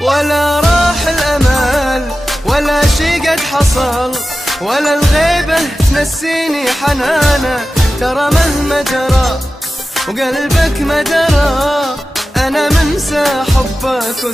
ولا راح الأمل ولا شي قد حصل ولا الغيبة تنسيني حنانة. ترى مهما جرى وقلبك ما درى. أنا منسى حبك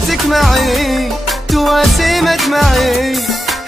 وزمانه معي تواسيمك معي.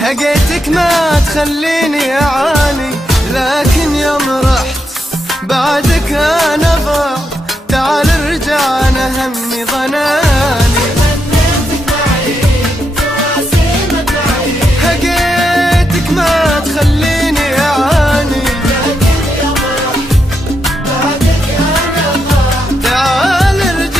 هقيتك ما تخليني أعاني.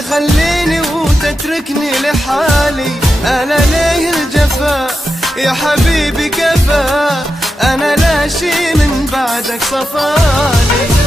تخليني وتتركني لحالي. أنا ليه الجفا؟ يا حبيبي كفى أنا لا شي من بعدك صفاني.